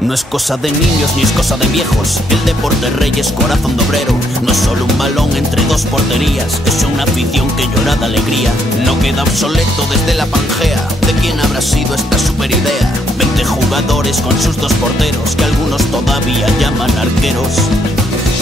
No es cosa de niños ni es cosa de viejos. El deporte rey es corazón de obrero. No es solo un balón entre dos porterías. Es una afición que llora de alegría. No queda obsoleto desde la pangea. ¿De quién habrá sido esta super idea? 20 jugadores con sus dos porteros que algunos todavía llaman arqueros.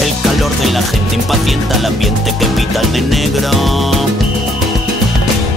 El calor de la gente impacienta el ambiente que pita el de negro.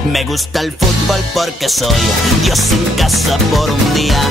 Me gusta el fútbol porque soy Dios en casa por un día,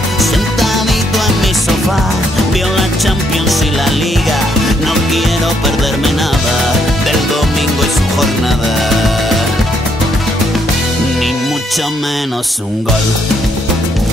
sentadito en mi sofá, veo la Champions y la Liga. No quiero perderme nada del domingo y su jornada, ni mucho menos un gol.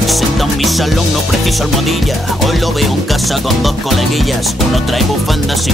Sentado en mi salón, no preciso almohadilla. Hoy lo veo en casa con dos coleguillas. Uno trae bufandas y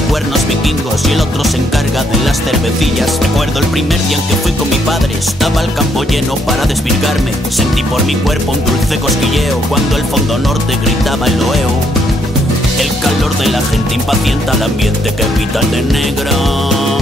de las cervecillas. Recuerdo el primer día en que fui con mi padre. Estaba el campo lleno para desvirgarme. Sentí por mi cuerpo un dulce cosquilleo cuando el fondo norte gritaba el loeo. El calor de la gente impacienta el ambiente que pita el de negro.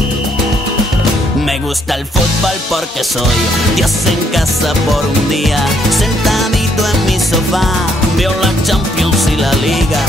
Me gusta el fútbol porque soy Dios en casa por un día, sentadito en mi sofá, veo la Champions y la Liga.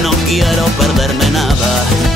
No quiero perderme nada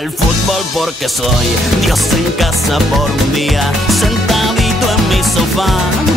el fútbol porque soy Dios en casa por un día, sentadito en mi sofá,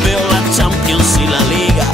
veo la Champions y la Liga.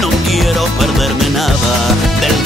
No quiero perderme nada del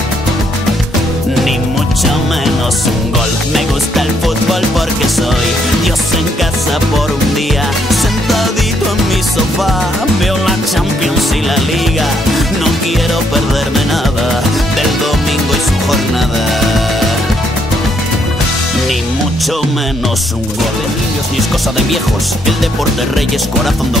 menos un gol de niños ni es cosa de viejos. El deporte rey es corazón de.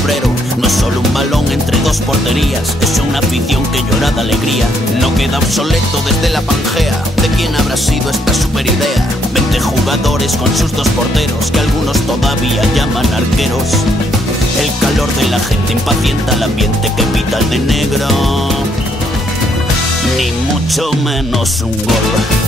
No es solo un balón entre dos porterías. Es una afición que llora de alegría. No queda obsoleto desde la pangea. ¿De quién habrá sido esta super idea? 20 jugadores con sus dos porteros que algunos todavía llaman arqueros. El calor de la gente impacienta el ambiente que pita el de negro. Ni mucho menos un gol.